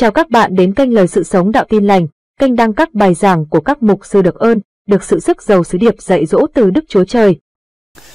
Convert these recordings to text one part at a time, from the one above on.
Chào các bạn đến kênh Lời Sự Sống Đạo Tin Lành, kênh đăng các bài giảng của các mục sư được ơn, được sự sức giàu sứ điệp dạy dỗ từ Đức Chúa Trời.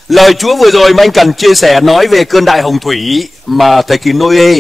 Lời Chúa vừa rồi mà anh cần chia sẻ nói về cơn đại hồng thủy mà thời kỳ Noe.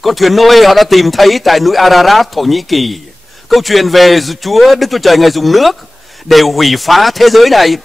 Con thuyền Noe họ đã tìm thấy tại núi Ararat, Thổ Nhĩ Kỳ. Câu chuyện về Chúa Đức Chúa Trời Ngài dùng nước để hủy phá thế giới này.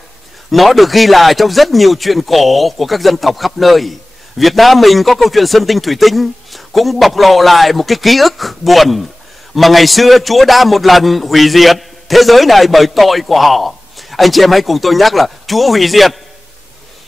Nó được ghi lại trong rất nhiều chuyện cổ của các dân tộc khắp nơi. Việt Nam mình có câu chuyện Sơn Tinh Thủy Tinh cũng bộc lộ lại một cái ký ức buồn mà ngày xưa Chúa đã một lần hủy diệt thế giới này bởi tội của họ. Anh chị em hãy cùng tôi nhắc là Chúa hủy diệt.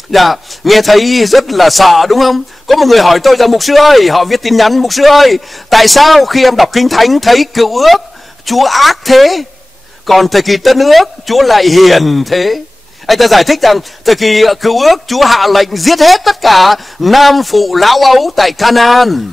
Dạ, nghe thấy rất là sợ đúng không? Có một người hỏi tôi rằng mục sư ơi, họ viết tin nhắn mục sư ơi, tại sao khi em đọc kinh thánh thấy cựu ước Chúa ác thế, còn thời kỳ tân ước Chúa lại hiền thế? Anh ta giải thích rằng thời kỳ cứu ước Chúa hạ lệnh giết hết tất cả nam phụ lão ấu tại Canaan.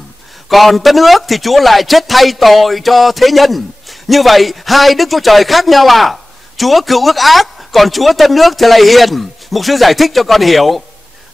Còn tân ước thì Chúa lại chết thay tội cho thế nhân. Như vậy hai Đức Chúa Trời khác nhau à? Chúa cứu ước ác, còn Chúa tân ước thì lại hiền. Mục sư giải thích cho con hiểu.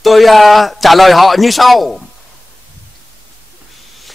Tôi uh, trả lời họ như sau.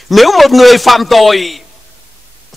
Nếu một người phạm tội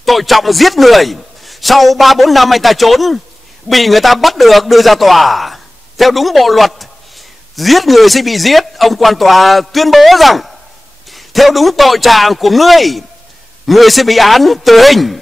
tội trọng giết người, sau 3 4 năm anh ta trốn, bị người ta bắt được đưa ra tòa theo đúng bộ luật giết người sẽ bị giết ông quan tòa tuyên bố rằng theo đúng tội trạng của ngươi người sẽ bị án tử hình.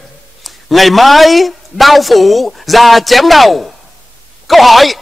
Ngày mai đau phủ ra chém đầu. Câu hỏi,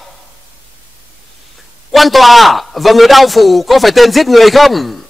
quan tòa và người đau phủ có phải tên giết người không?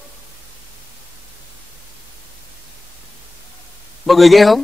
Mọi người nghe không?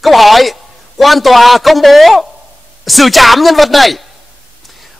Câu hỏi, quan tòa công bố xử trảm nhân vật này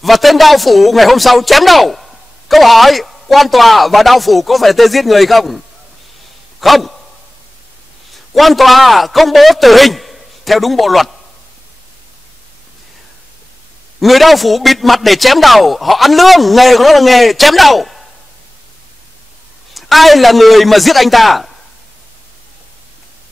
và tên đao phủ ngày hôm sau chém đầu. Câu hỏi quan tòa và đao phủ có phải tên giết người không? Không. Quan tòa công bố tử hình theo đúng bộ luật. Người đao phủ bịt mặt để chém đầu, họ ăn lương, nghề của nó là nghề chém đầu. Ai là người mà giết anh ta?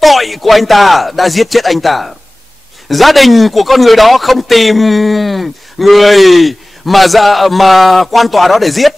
Tội của anh ta đã giết chết anh ta. Gia đình của con người đó không tìm người mà dạ mà quan tòa đó để giết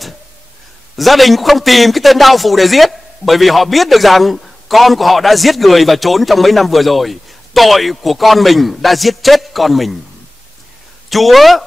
gia đình cũng không tìm cái tên đao phủ để giết, bởi vì họ biết được rằng con của họ đã giết người và trốn trong mấy năm vừa rồi. Tội của con mình đã giết chết con mình. Chúa,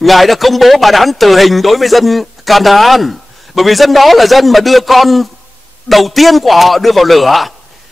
ngài đã công bố bản án tử hình đối với dân Canaan. Bởi vì dân đó là dân mà đưa con đầu tiên của họ đưa vào lửa,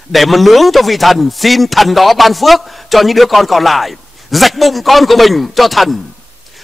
để mà nướng cho vị thần, xin thần đó ban phước cho những đứa con còn lại. Rạch bụng con của mình cho thần.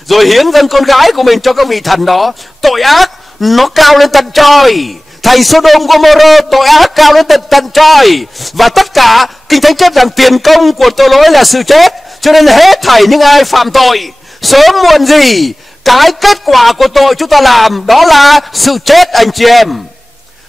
Rồi hiến dân con gái của mình cho các vị thần đó. Tội ác nó cao lên tận trời. Thành Sodom, Gomorrah, tội ác cao lên tận tận trời. Và tất cả, kinh thánh chép rằng tiền công của tội lỗi là sự chết. Cho nên hết thảy những ai phạm tội, sớm muộn gì, cái kết quả của tội chúng ta làm, đó là sự chết, anh chị em.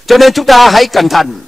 Cho nên chúng ta hãy cẩn thận.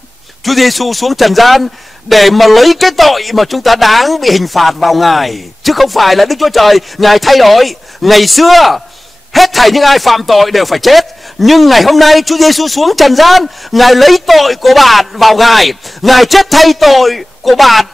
Chúa Giêsu xuống trần gian để mà lấy cái tội mà chúng ta đáng bị hình phạt vào Ngài. Chứ không phải là Đức Chúa Trời, Ngài thay đổi. Ngày xưa hết thảy những ai phạm tội đều phải chết. Nhưng ngày hôm nay Chúa Giêsu xuống trần gian, Ngài lấy tội của bạn vào Ngài. Ngài chết thay tội của bạn.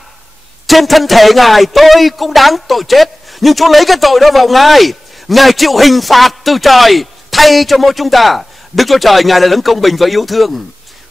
Trên thân thể Ngài, tôi cũng đáng tội chết. Nhưng Chúa lấy cái tội đó vào Ngài. Ngài chịu hình phạt từ trời, thay cho mỗi chúng ta. Đức Chúa Trời, Ngài là đấng công bình và yêu thương.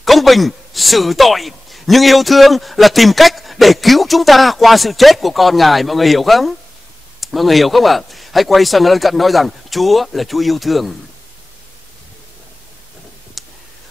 Công bình, xử tội. Nhưng yêu thương là tìm cách để cứu chúng ta qua sự chết của con ngài. Mọi người hiểu không? Mọi người hiểu không ạ? À? hãy quay sang lân cận nói rằng, chúa là chúa yêu thương.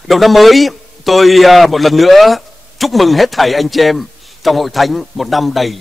Đầu năm mới, tôi à, một lần nữa chúc mừng hết thảy anh chị em trong hội thánh một năm đầy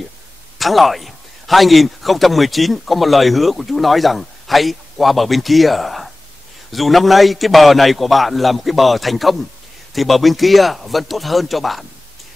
thắng lợi. 2019 có một lời hứa của Chúa nói rằng, hãy qua bờ bên kia. Dù năm nay cái bờ này của bạn là một cái bờ thành công, thì bờ bên kia vẫn tốt hơn cho bạn.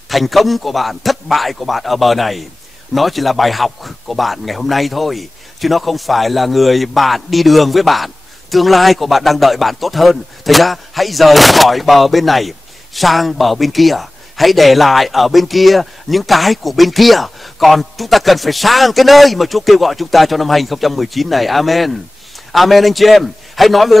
Thành công của bạn, thất bại của bạn ở bờ này nó chỉ là bài học của bạn ngày hôm nay thôi chứ nó không phải là người bạn đi đường với bạn. Tương lai của bạn đang đợi bạn tốt hơn. Thành ra hãy rời khỏi bờ bên này sang bờ bên kia. Hãy để lại ở bên kia những cái của bên kia. Còn chúng ta cần phải sang cái nơi mà Chúa kêu gọi chúng ta cho năm 2019 này. Amen. Amen anh chị em. Hãy nói với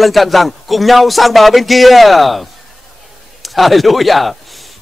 lân cận rằng cùng nhau sang bờ bên kia. Hallelujah.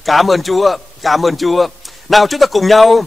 Cảm ơn Chúa, cảm ơn Chúa. Nào chúng ta cùng nhau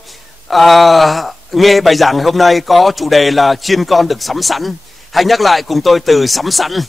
à, nghe bài giảng hôm nay có chủ đề là chiên con được sắm sẵn. Hãy nhắc lại cùng tôi từ sắm sẵn.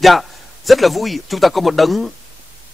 Dạ, rất là vui. Chúng ta có một đấng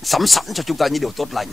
sắm sẵn cho chúng ta những điều tốt lành.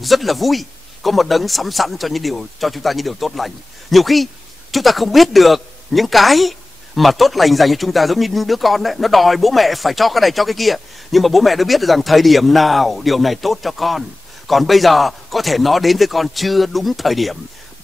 Rất là vui. có một đấng sắm sẵn cho những điều cho chúng ta những điều tốt lành nhiều khi chúng ta không biết được những cái mà tốt lành dành cho chúng ta giống như những đứa con đấy nó đòi bố mẹ phải cho cái này cho cái kia nhưng mà bố mẹ đã biết được rằng thời điểm nào điều này tốt cho con còn bây giờ có thể nó đến với con chưa đúng thời điểm.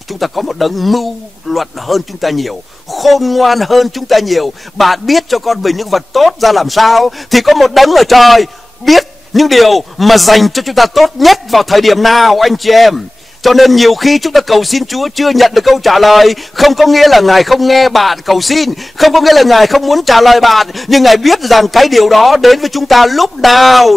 Chúng ta có một đấng mưu luận hơn chúng ta nhiều, khôn ngoan hơn chúng ta nhiều. Bạn biết cho con mình những vật tốt ra làm sao, thì có một đấng ở trời biết những điều mà dành cho chúng ta tốt nhất vào thời điểm nào, anh chị em. Cho nên nhiều khi chúng ta cầu xin Chúa chưa nhận được câu trả lời, Không có nghĩa là Ngài không nghe bạn cầu xin, Không có nghĩa là Ngài không muốn trả lời bạn, Nhưng Ngài biết rằng cái điều đó đến với chúng ta lúc nào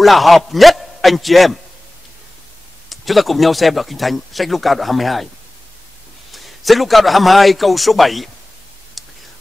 là hợp nhất, anh chị em. Chúng ta cùng nhau xem đoạn Kinh Thánh Sách Luca đoạn 22 Sách Luca đoạn 22 câu số 7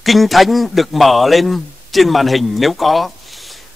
Kinh Thánh được mở lên trên màn hình nếu có.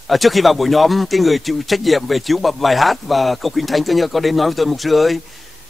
À, Trước khi vào buổi nhóm Cái người chịu trách nhiệm về chiếu bập bài hát Và câu Kinh Thánh có, như có đến nói với tôi Mục sư ơi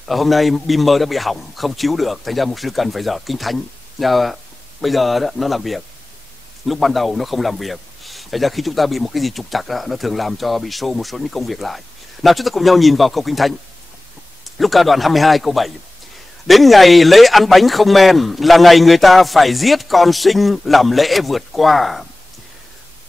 à, Hôm nay beamer đã bị hỏng Không chiếu được. Thành ra Mục sư cần phải dở Kinh Thánh. À, Bây giờ đó nó làm việc. Lúc ban đầu nó không làm việc. Thành ra khi chúng ta bị một cái gì trục trặc đó Nó thường làm cho bị xô một số những công việc lại. Nào chúng ta cùng nhau nhìn vào câu Kinh Thánh. Luca đoạn 22 câu 7 Đến ngày lễ ăn bánh không men là ngày người ta phải giết con sinh làm lễ vượt qua.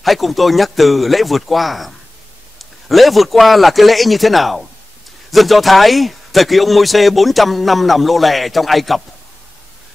Hãy cùng tôi nhắc từ lễ vượt qua. Lễ vượt qua là cái lễ như thế nào? Dân Do Thái, thời kỳ ông Môi-se 400 năm nằm lô lẻ trong Ai Cập.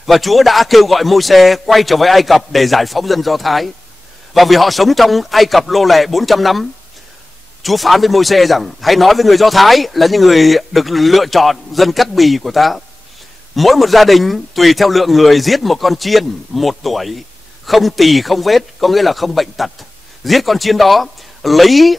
Và Chúa đã kêu gọi Môi-se quay trở về Ai Cập để giải phóng dân Do Thái. Và vì họ sống trong Ai Cập lô lẻ 400 năm, Chúa phán với Môi-se rằng hãy nói với người Do Thái là những người được lựa chọn dân cắt bì của ta Mỗi một gia đình tùy theo lượng người giết một con chiên một tuổi, không tỳ không vết, có nghĩa là không bệnh tật. Giết con chiên đó, lấy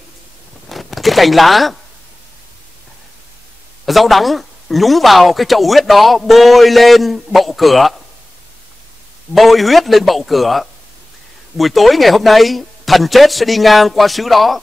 cái cành lá, rau đắng, nhúng vào cái chậu huyết đó, bôi lên bậu cửa. Bôi huyết lên bậu cửa. Buổi tối ngày hôm nay, thần chết sẽ đi ngang qua xứ đó.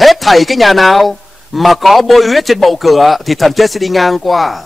Hết thảy cái nhà nào mà có bôi huyết trên bậu cửa thì thần chết sẽ đi ngang qua.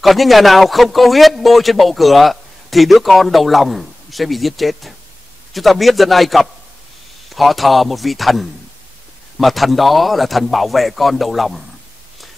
Còn những nhà nào không có huyết bôi trên bậu cửa thì đứa con đầu lòng sẽ bị giết chết. Chúng ta biết dân ai cập, họ thờ một vị thần, mà thần đó là thần bảo vệ con đầu lòng.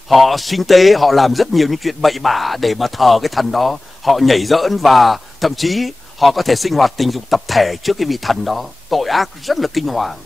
Họ sinh tế, họ làm rất nhiều những chuyện bậy bạ để mà thờ cái thần đó. Họ nhảy dỡn và thậm chí họ có thể sinh hoạt tình dục tập thể trước cái vị thần đó. Tội ác rất là kinh hoàng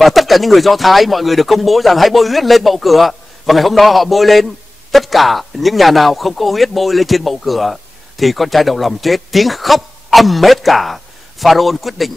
và tất cả những người do thái, mọi người được công bố rằng hãy bôi huyết lên bậu cửa. Và ngày hôm đó họ bôi lên, tất cả những nhà nào không có huyết bôi lên trên bậu cửa, thì con trai đầu lòng chết, tiếng khóc âm hết cả. Pharaoh quyết định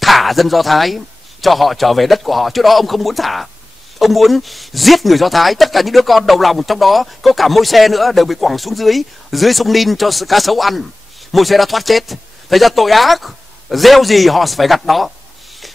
thả dân do thái, cho họ trở về đất của họ. Trước đó ông không muốn thả. Ông muốn giết người do thái. Tất cả những đứa con đầu lòng trong đó, có cả môi xe nữa, đều bị quẳng xuống dưới dưới sông nin cho cá sấu ăn. Môi xe đã thoát chết. Thành ra tội ác, gieo gì họ phải gặt đó.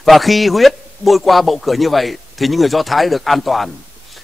Và khi huyết bôi qua bậu cửa như vậy thì những người do thái được an toàn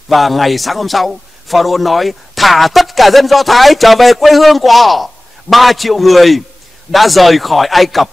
và ngày sáng hôm sau, Pharaoh nói, thả tất cả dân Do Thái trở về quê hương của họ. Ba triệu người đã rời khỏi Ai Cập,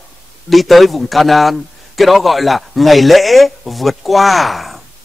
đi tới vùng Canaan. Cái đó gọi là ngày lễ vượt qua.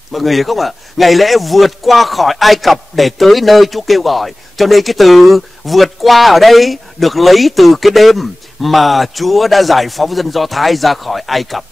Mọi người hiểu không ạ? Ngày lễ vượt qua khỏi Ai Cập để tới nơi Chúa kêu gọi. Cho nên cái từ vượt qua ở đây được lấy từ cái đêm mà Chúa đã giải phóng dân Do Thái ra khỏi Ai Cập.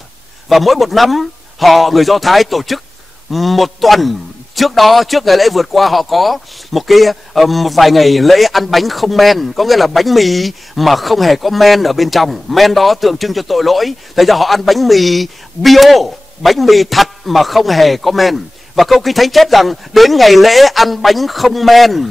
Và mỗi một năm họ, người Do Thái tổ chức một tuần trước đó, trước ngày lễ vượt qua, họ có một cái ờ, một vài ngày lễ ăn bánh không men. Có nghĩa là bánh mì mà không hề có men ở bên trong. Men đó tượng trưng cho tội lỗi. Thế ra họ ăn bánh mì bio, bánh mì thật mà không hề có men. Và câu kinh thánh chép rằng, đến ngày lễ ăn bánh không men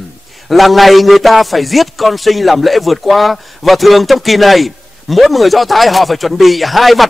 là ngày người ta phải giết con sinh làm lễ vượt qua. Và thường trong kỳ này, mỗi một người do thái họ phải chuẩn bị hai vật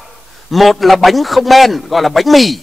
một là bánh không men, gọi là bánh mì.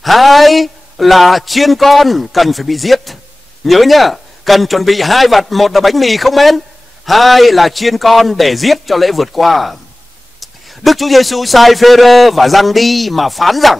Hai là chiên con, cần phải bị giết. Nhớ nhá, cần chuẩn bị hai vật một là bánh mì không men, hai là chiên con để giết cho lễ vượt qua. Đức Chúa Giêsu sai Phêrô và răng đi mà phán rằng,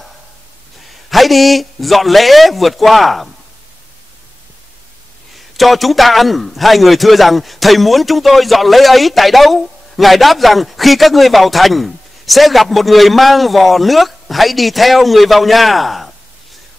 hãy đi dọn lễ vượt qua. Cho chúng ta ăn. Hai người thưa rằng, thầy muốn chúng tôi dọn lễ ấy tại đâu? Ngài đáp rằng, khi các ngươi vào thành sẽ gặp một người mang vò nước, hãy đi theo người vào nhà.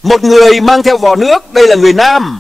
Một người mang theo vò nước, đây là người nam.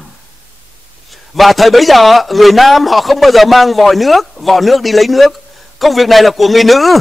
Và thời bấy giờ, người nam họ không bao giờ mang vòi nước vò nước đi lấy nước. Công việc này là của người nữ.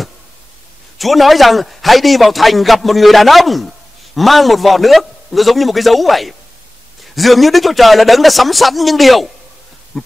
Chúa nói rằng, hãy đi vào thành gặp một người đàn ông, mang một vò nước. Nó giống như một cái dấu vậy. Dường như đức chúa trời là đấng đã sắm sẵn những điều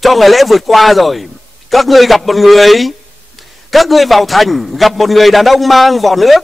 cho ngày lễ vượt qua rồi. Các ngươi gặp một người các ngươi vào thành, gặp một người đàn ông mang vỏ nước.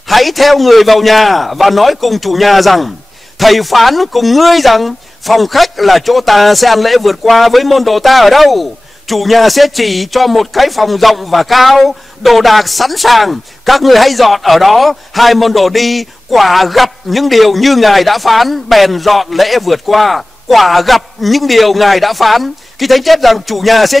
Hãy theo người vào nhà và nói cùng chủ nhà rằng, thầy phán cùng ngươi rằng, phòng khách là chỗ ta sẽ ăn lễ vượt qua với môn đồ ta ở đâu. Chủ nhà sẽ chỉ cho một cái phòng rộng và cao, đồ đạc sẵn sàng. Các ngươi hãy dọn ở đó, hai môn đồ đi, quả gặp những điều như ngài đã phán, bèn dọn lễ vượt qua quả gặp những điều ngài đã phán. Khi thánh chép rằng chủ nhà sẽ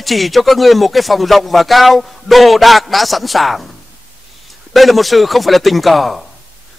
chỉ cho các ngươi một cái phòng rộng và cao, đồ đạc đã sẵn sàng. Đây là một sự không phải là tình cờ.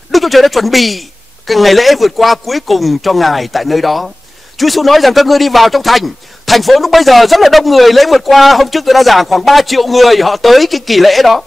Đức chúa trời đã chuẩn bị cái ngày lễ vượt qua cuối cùng cho ngài tại nơi đó. Chúa giêsu nói rằng các ngươi đi vào trong thành. Thành phố lúc bây giờ rất là đông người. Lễ vượt qua hôm trước tôi đã giảng, khoảng 3 triệu người họ tới cái kỳ lễ đó.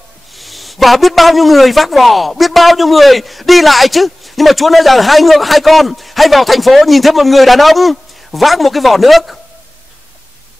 Và biết bao nhiêu người vác vỏ, biết bao nhiêu người đi lại chứ. Nhưng mà chúa nói rằng, hai ngựa, hai con hay vào thành phố, nhìn thấy một người đàn ông vác một cái vỏ nước.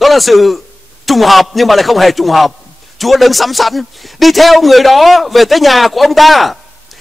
Đó là sự trùng hợp nhưng mà lại không hề trùng hợp. Chúa đứng sắm sẵn, đi theo người đó về tới nhà của ông ta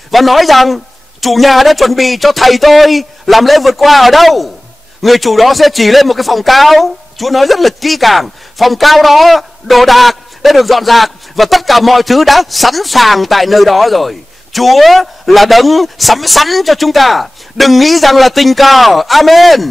và nói rằng, chủ nhà đã chuẩn bị cho thầy tôi làm lễ vượt qua ở đâu? Người chủ đó sẽ chỉ lên một cái phòng cao. Chúa nói rất là kỹ càng. Phòng cao đó, đồ đạc đã được dọn dạc và tất cả mọi thứ đã sẵn sàng tại nơi đó rồi. Chúa là đấng sắm sẵn cho chúng ta. Đừng nghĩ rằng là tình cờ. Amen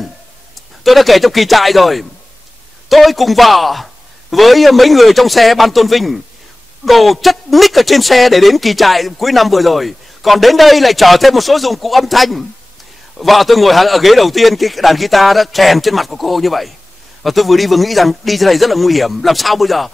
tôi đã kể trong kỳ trại rồi. Tôi cùng vợ với mấy người trong xe ban tôn vinh, đồ chất nick ở trên xe để đến kỳ trại cuối năm vừa rồi. Còn đến đây lại chở thêm một số dụng cụ âm thanh. Vợ tôi ngồi ở ghế đầu tiên, cái đàn guitar đó chèn trên mặt của cô như vậy. Và tôi vừa đi vừa nghĩ rằng đi thế này rất là nguy hiểm. Làm sao bây giờ?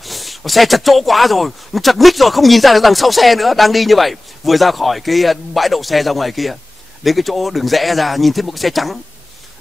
Xe chật chỗ quá rồi. Chật ních rồi, không nhìn ra đằng sau xe nữa. Đang đi như vậy. Vừa ra khỏi cái bãi đậu xe ra ngoài kia. Đến cái chỗ đường rẽ ra, nhìn thấy một cái xe trắng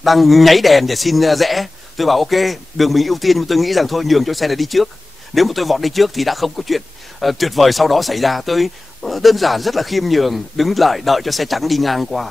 đang nháy đèn để xin ờ, rẽ. Tôi bảo ok đường mình ưu tiên nhưng tôi nghĩ rằng thôi nhường cho xe này đi trước. Nếu mà tôi vọt đi trước thì đã không có chuyện uh, tuyệt vời sau đó xảy ra. Tôi uh, đơn giản rất là khiêm nhường đứng lại đợi cho xe trắng đi ngang qua.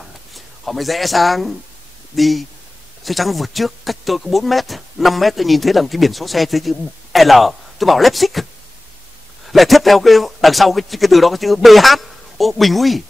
Họ mới rẽ sang đi. Xe trắng vượt trước cách tôi có 4 mét 5 mét tôi nhìn thấy là cái biển số xe thấy chữ L. Tôi bảo Leipzig. Lại tiếp theo cái đằng sau cái cái từ đó cái chữ BH ô bình uy.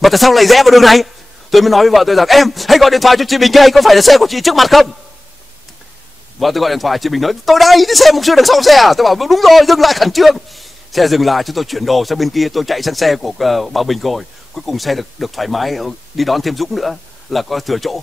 mà tại sao lại rẽ vào đường này? Tôi mới nói với vợ tôi rằng em hãy gọi điện thoại cho chị Bình ngay có phải là xe của chị trước mặt không? Vợ tôi gọi điện thoại chị Bình nói tôi đây cái xe mục sư đằng sau xe à? Tôi bảo vâng, đúng rồi dừng lại khẩn trương. Xe dừng lại chúng tôi chuyển đồ sang bên kia tôi chạy sang xe của uh, bà Bình rồi. Cuối cùng xe được được thoải mái ờ, đi đón thêm Dũng nữa là có thừa chỗ.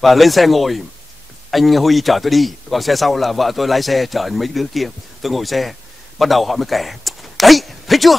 Và lên xe ngồi anh Huy chở tôi đi. Còn xe sau là vợ tôi lái xe chở mấy đứa kia. Tôi ngồi xe bắt đầu họ mới kể đấy thấy chưa?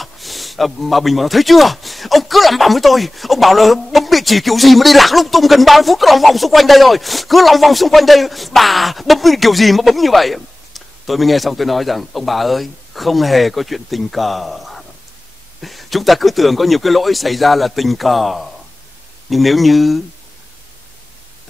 Ờ, à, mà bình mà nó thấy chưa? Ông cứ làm bầm với tôi. Ông bảo là bấm địa chỉ kiểu gì mà đi lạc lung tung gần 30 phút cứ lòng vòng xung quanh đây rồi cứ lòng vòng xung quanh đây. Bà bấm kiểu gì mà bấm như vậy? Tôi mới nghe xong tôi nói rằng, ông bà ơi, không hề có chuyện tình cờ. Chúng ta cứ tưởng có nhiều cái lỗi xảy ra là tình cờ. Nhưng nếu như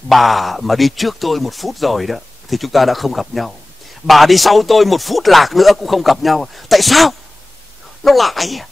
bà mà đi trước tôi một phút rồi đó, thì chúng ta đã không gặp nhau. Bà đi sau tôi một phút lạc nữa cũng không gặp nhau. Tại sao? Nó lại à?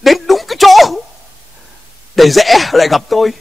Đến đúng cái chỗ để rẽ lại gặp tôi.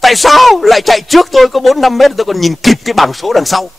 Tại sao lại chạy trước tôi có bốn năm mét tôi còn nhìn kịp cái bảng số đằng sau?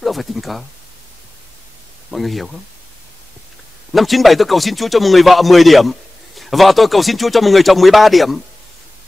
Đâu phải tình cờ. Mọi người hiểu không? Năm 97 tôi cầu xin Chúa cho một người vợ 10 điểm. Vợ tôi cầu xin Chúa cho một người chồng 13 điểm.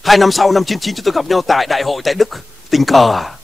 Hai năm sau, năm 99 chúng tôi gặp nhau tại đại hội, tại Đức. Tình cờ à?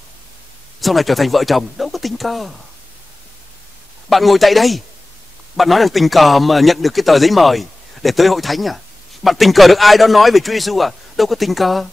Sau này trở thành vợ chồng, đâu có tình cờ. Bạn ngồi tại đây. Bạn nói rằng tình cờ mà nhận được cái tờ giấy mời để tới hội thánh à? Bạn tình cờ được ai đó nói về Chúa Giêsu à? Đâu có tình cờ.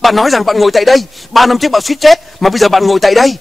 Bạn nói rằng bạn ngồi tại đây, ba năm trước bạn suýt chết, mà bây giờ bạn ngồi tại đây.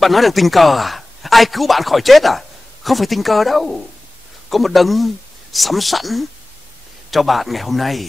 Bạn nói rằng tình cờ à? Ai cứu bạn khỏi chết à? Không phải tình cờ đâu. Có một đấng sắm sẵn cho bạn ngày hôm nay.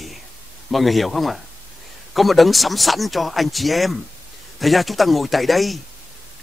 Mọi người hiểu không ạ? À? có một đấng sắm sẵn cho anh chị em. Thế ra chúng ta ngồi tại đây.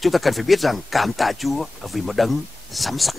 Chúng ta cần phải biết rằng cảm tạ Chúa vì một đấng sắm sẵn.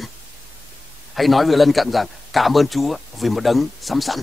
Hãy nói với lân cận rằng, cảm ơn Chúa vì một đấng sắm sẵn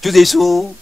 Chúa Giêsu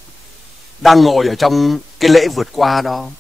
đang ngồi ở trong cái lễ vượt qua đó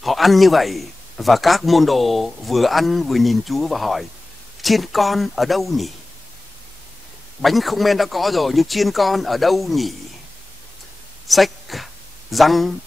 Họ ăn như vậy Và các môn đồ vừa ăn vừa nhìn Chúa và hỏi, Chiên con ở đâu nhỉ? Bánh không men đã có rồi, nhưng chiên con ở đâu nhỉ? Sách răng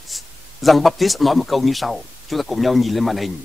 răng Baptist nói một câu như sau. Chúng ta cùng nhau nhìn lên màn hình.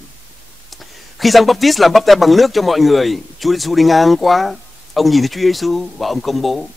Khi răng Baptist làm bắp tay bằng nước cho mọi người, Chúa Giêsu đi ngang qua, ông nhìn thấy Chúa Giêsu và ông công bố: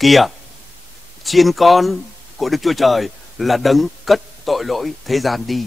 "Kìa, chiên con của Đức Chúa Trời là đấng cất tội lỗi thế gian đi.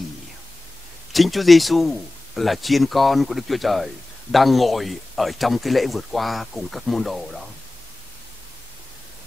Chính Chúa Giêsu là chiên con của Đức Chúa Trời đang ngồi ở trong cái lễ vượt qua cùng các môn đồ đó.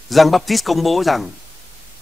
Giang Baptist công bố rằng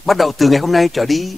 bắt đầu từ ngày hôm nay trở đi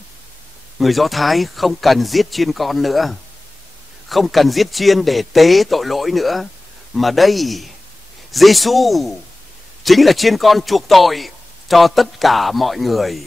người Do Thái không cần giết chiên con nữa. Không cần giết chiên để tế tội lỗi nữa. Mà đây, Giêsu chính là chiên con chuộc tội cho tất cả mọi người.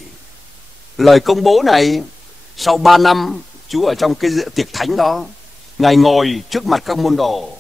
Lời công bố này sau 3 năm Chúa ở trong cái tiệc thánh đó Ngài ngồi trước mặt các môn đồ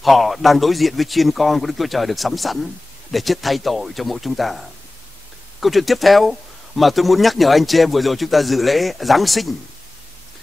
Họ đang đối diện với chiên con của Đức Chúa Trời được sắm sẵn Để chết thay tội cho mỗi chúng ta Câu chuyện tiếp theo mà tôi muốn nhắc nhở anh chị em vừa rồi chúng ta dự lễ Giáng sinh.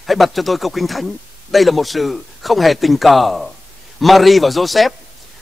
Hãy bật cho tôi câu kinh thánh. Đây là một sự không hề tình cờ. Mary và Joseph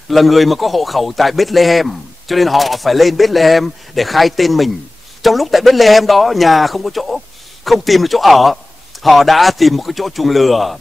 là người mà có hộ khẩu tại Bethlehem, cho nên họ phải lên Bethlehem để khai tên mình. Trong lúc tại Bethlehem đó, nhà không có chỗ, không tìm được chỗ ở, họ đã tìm một cái chỗ chuồng lừa.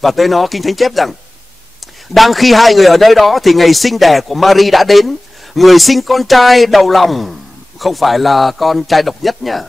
Và tới nó, kinh thánh chép rằng, đang khi hai người ở nơi đó thì ngày sinh đẻ của Mary đã đến. Người sinh con trai đầu lòng không phải là con trai độc nhất nhá.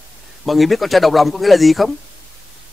Mọi người biết con trai đầu lòng có nghĩa là gì không?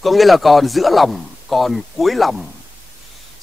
Có nghĩa là còn giữa lòng còn cuối lòng.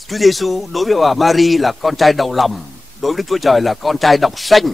Chúa Giêsu đối với bà Mary là con trai đầu lòng đối với Đức Chúa Trời là con trai độc sanh.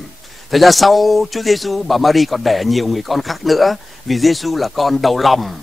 Thật ra sau Chúa Giêsu bà Mary còn đẻ nhiều người con khác nữa vì Giêsu là con đầu lòng.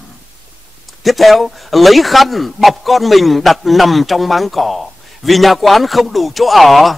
Tiếp theo, lấy khăn bọc con mình đặt nằm trong máng cỏ. Vì nhà quán không đủ chỗ ở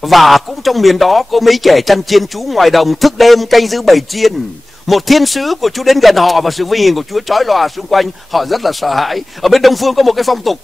và cũng trong miền đó có mấy kẻ chăn chiên chú ngoài đồng thức đêm canh giữ bầy chiên. Một thiên sứ của Chúa đến gần họ và sự vinh hiển của Chúa trói lòa xung quanh, họ rất là sợ hãi. Ở bên Đông phương có một cái phong tục,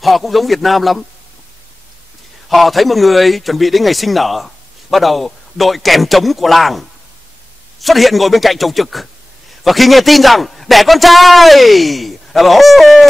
họ cũng giống Việt Nam lắm. Họ thấy một người chuẩn bị đến ngày sinh nở, bắt đầu đội kèm trống của làng, xuất hiện ngồi bên cạnh chồng trực. Và khi nghe tin rằng, đẻ con trai! Là bảo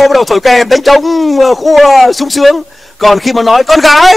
bắt đầu thổi kèm đánh trống ờ, khua sung sướng. Còn khi mà nói, con gái!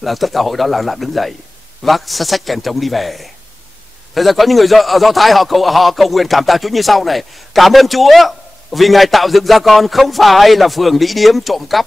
Là tất cả hội đó làng lặng đứng dậy vác sách sách kèn trống đi về. Thế ra có những người do, do Thái họ cầu họ cầu nguyện cảm tạ Chúa như sau này. Cảm ơn Chúa vì Ngài tạo dựng ra con không phải là phường đĩ điếm trộm cắp,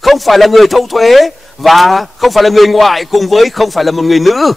không phải là người thâu thuế và không phải là người ngoại cùng với không phải là một người nữ.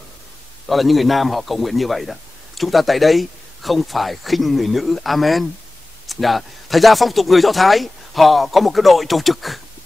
Đó là những người nam họ cầu nguyện như vậy đó. Chúng ta tại đây không phải khinh người nữ. Amen. Dạ. thành ra phong tục người do thái họ có một cái đội trầu trực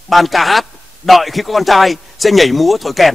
ban ca hát đợi khi có con trai sẽ nhảy múa thổi kèn.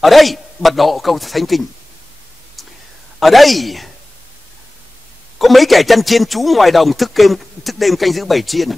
Ở đây bật độ câu thánh kinh. Ở đây, có mấy kẻ chăn chiên trú ngoài đồng thức đêm thức đêm canh giữ bảy chiên.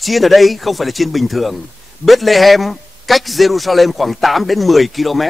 Chiên ở đây không phải là chiên bình thường. Bethlehem cách Jerusalem khoảng 8 đến 10 km.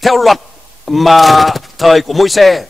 Theo luật mà thời của môi xe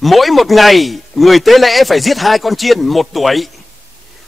mỗi một ngày người tế lễ phải giết hai con chiên một tuổi.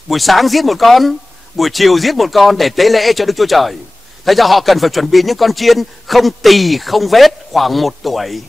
Buổi sáng giết một con, buổi chiều giết một con để tế lễ cho đức chúa trời thế ra họ cần phải chuẩn bị những con chiên không tỳ không vết khoảng một tuổi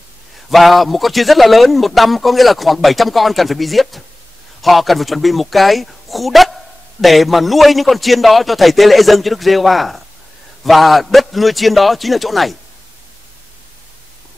và một con chiên rất là lớn một năm có nghĩa là khoảng 700 con cần phải bị giết họ cần phải chuẩn bị một cái khu đất để mà nuôi những con chiên đó cho thầy tế lễ dâng cho đức giê va và đất nuôi chiên đó chính là chỗ này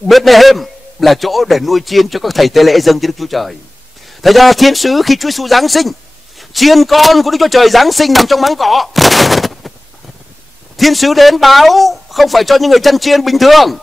Bethlehem là chỗ để nuôi chiên cho các thầy tế lễ dâng cho Đức Chúa Trời. Thật ra thiên sứ khi Chúa Giêsu Giáng sinh, chiên con của Đức Chúa Trời Giáng sinh nằm trong máng cỏ. Thiên sứ đến báo không phải cho những người chân chiên bình thường,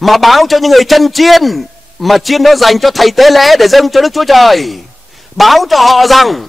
mà báo cho những người chân chiên mà chiên nó dành cho thầy tế lễ để dâng cho Đức Chúa Trời. Báo cho họ rằng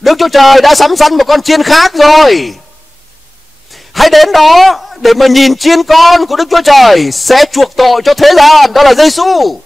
Đức Chúa Trời đã sắm sẵn một con chiên khác rồi. Hãy đến đó để mà nhìn chiên con của Đức Chúa Trời sẽ chuộc tội cho thế gian, đó là Giêsu.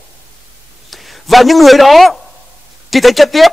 Và những người đó thì thấy chất tiếp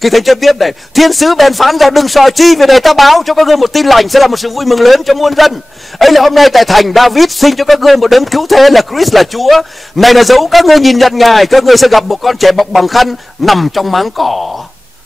khi thánh chấp tiếp này, Thiên sứ bèn phán rằng đừng sợ chi Vì đời ta báo cho các ngươi một tin lành Sẽ là một sự vui mừng lớn cho muôn dân. Ấy là hôm nay tại thành David sinh cho các ngươi một đấng cứu thế là Christ là Chúa. Này là dấu các ngươi nhìn nhận Ngài, Các ngươi sẽ gặp một con trẻ bọc bằng khăn Nằm trong máng cỏ.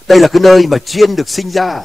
Đây là cái nơi mà chiên được sinh ra.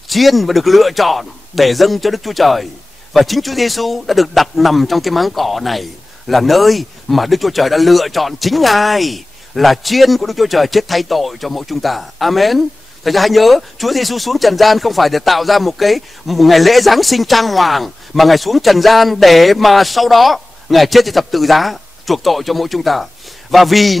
Chiên và được lựa chọn để dâng cho Đức Chúa Trời. Và chính Chúa Giêsu đã được đặt nằm trong cái máng cỏ này là nơi mà Đức Chúa Trời đã lựa chọn chính Ngài là chiên của Đức Chúa Trời chết thay tội cho mỗi chúng ta. Amen. Thật ra hãy nhớ, Chúa Giêsu xuống trần gian không phải để tạo ra một cái một ngày lễ Giáng sinh trang hoàng, mà Ngài xuống trần gian để mà sau đó Ngài chết trên thập tự giá, chuộc tội cho mỗi chúng ta. Và vì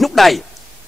lúc này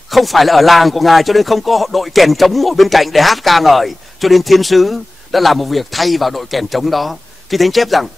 không phải là ở làng của Ngài, cho nên không có đội kèn trống ngồi bên cạnh để hát ca ngợi, cho nên thiên sứ đã làm một việc thay vào đội kèn trống đó khi thánh chép rằng,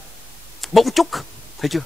bỗng chúc thấy chưa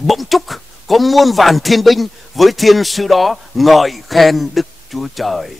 bỗng chúc có muôn vàn thiên binh với thiên sư đó ngợi khen đức Chúa Trời.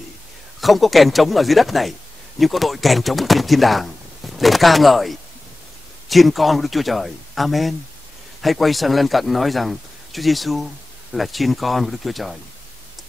Không có kèn trống ở dưới đất này, nhưng có đội kèn trống ở trên thiên đàng để ca ngợi chiên con của Đức Chúa Trời. Amen. Hay quay sang lên cận nói rằng Chúa Giêsu là chiên con của Đức Chúa Trời.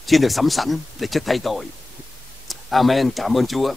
Chiên được sắm sẵn để chết thay tội. Amen. Cảm ơn Chúa.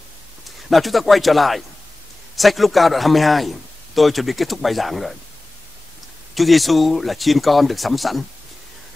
Nào chúng ta quay trở lại. Sách Luca đoạn 22. Tôi chuẩn bị kết thúc bài giảng rồi. Chúa Giêsu là chiên con được sắm sẵn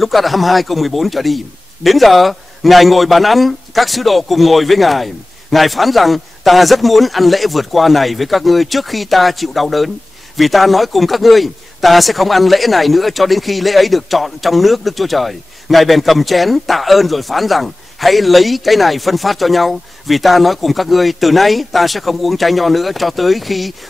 lúc các 22 câu 14 trở đi. Đến giờ, Ngài ngồi bàn ăn, các sứ đồ cùng ngồi với Ngài. Ngài phán rằng, ta rất muốn ăn lễ vượt qua này với các ngươi trước khi ta chịu đau đớn. Vì ta nói cùng các ngươi, ta sẽ không ăn lễ này nữa cho đến khi lễ ấy được chọn trong nước Đức Chúa Trời. Ngài bèn cầm chén tạ ơn rồi phán rằng, hãy lấy cái này phân phát cho nhau. Vì ta nói cùng các ngươi, từ nay ta sẽ không uống chai nho nữa cho tới khi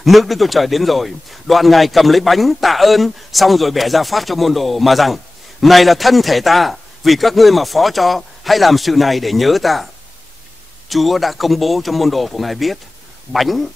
nước Đức Chúa Trời đến rồi. Đoạn Ngài cầm lấy bánh tạ ơn, xong rồi bẻ ra phát cho môn đồ mà rằng, này là thân thể ta, vì các ngươi mà phó cho, hãy làm sự này để nhớ ta. Chúa đã công bố cho môn đồ của Ngài biết, bánh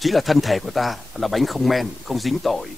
chính là thân thể của ta, là bánh không men, không dính tội.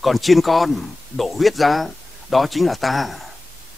Còn chiên con đổ huyết ra, đó chính là ta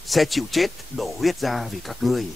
sẽ chịu chết đổ huyết ra vì các ngươi.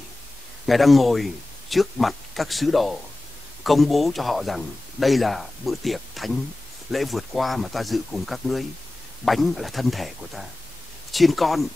Ngài đang ngồi trước mặt các sứ đồ, công bố cho họ rằng đây là bữa tiệc thánh lễ vượt qua mà ta dự cùng các ngươi. Bánh là thân thể của ta. Chiên con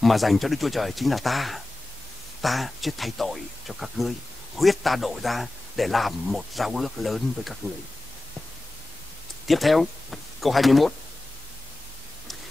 mà dành cho Đức Chúa Trời chính là ta. Ta chết thay tội cho các ngươi. Huyết ta đổ ra để làm một giao ước lớn với các ngươi. Tiếp theo, câu 21.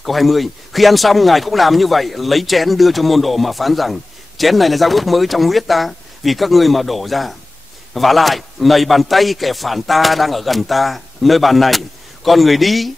Câu 20. Khi ăn xong, Ngài cũng làm như vậy, lấy chén đưa cho môn đồ mà phán rằng, chén này là giao ước mới trong huyết ta, vì các ngươi mà đổ ra. Và lại, nầy bàn tay kẻ phản ta đang ở gần ta, nơi bàn này, con người đi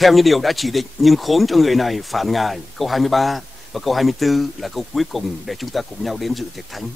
theo như điều đã chỉ định, nhưng khốn cho người này phản Ngài. Câu 23 và câu 24 là câu cuối cùng để chúng ta cùng nhau đến dự tiệc thánh.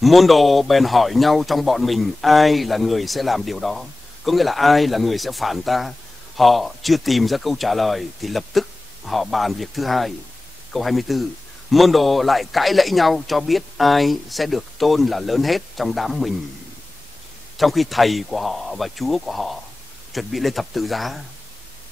Môn đồ bèn hỏi nhau trong bọn mình ai là người sẽ làm điều đó. Có nghĩa là ai là người sẽ phản ta. Họ chưa tìm ra câu trả lời thì lập tức họ bàn việc thứ hai. Câu 24. Môn đồ lại cãi lẫy nhau cho biết ai sẽ được tôn là lớn hết trong đám mình. Trong khi thầy của họ và chúa của họ chuẩn bị lên thập tự giá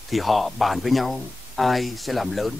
thì họ bàn với nhau ai sẽ làm lớn.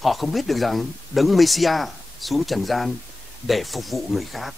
Họ không biết được rằng đấng Messia xuống trần gian để phục vụ người khác,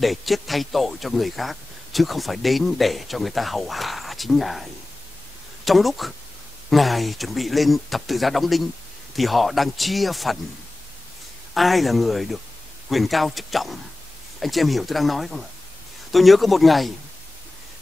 để chết thay tội cho người khác, chứ không phải đến để cho người ta hầu hạ chính Ngài. Trong lúc Ngài chuẩn bị lên thập tự giá đóng đinh, thì họ đang chia phần. Ai là người được quyền cao chức trọng? Anh chị em hiểu tôi đang nói không ạ? Tôi nhớ có một ngày,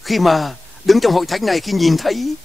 khi mà đứng trong hội thánh này, khi nhìn thấy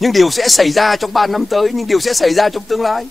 những điều sẽ xảy ra trong ba năm tới, những điều sẽ xảy ra trong tương lai,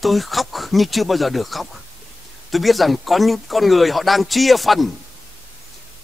tôi khóc như chưa bao giờ được khóc. Tôi biết rằng có những con người họ đang chia phần.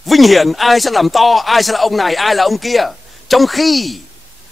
Vinh hiển ai sẽ làm to ai sẽ là ông này ai là ông kia. Trong khi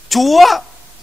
chúa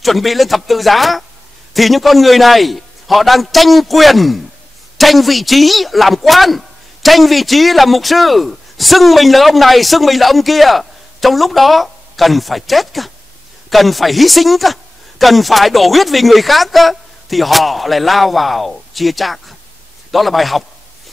chuẩn bị lên thập tự giá thì những con người này họ đang tranh quyền tranh vị trí làm quan tranh vị trí làm mục sư xưng mình là ông này xưng mình là ông kia. Trong lúc đó cần phải chết cơ cần phải hy sinh cơ. Cần phải đổ huyết vì người khác cơ. Thì họ lại lao vào chia chác. Đó là bài học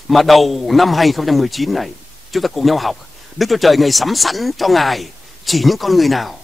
mà đầu năm 2019 này chúng ta cùng nhau học. Đức Chúa Trời ngày sắm sẵn cho Ngài chỉ những con người nào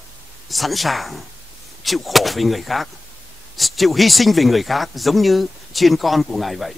sẵn sàng chịu khổ vì người khác, chịu hy sinh vì người khác giống như chiên con của Ngài vậy.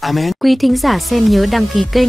Amen. Quý thính giả xem nhớ đăng ký kênh,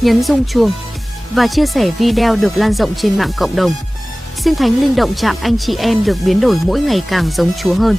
nhấn rung chuông và chia sẻ video được lan rộng trên mạng cộng đồng. Xin Thánh Linh động chạm anh chị em được biến đổi mỗi ngày càng giống Chúa hơn.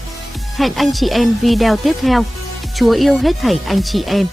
Hẹn anh chị em video tiếp theo. Chúa yêu hết thảy anh chị em.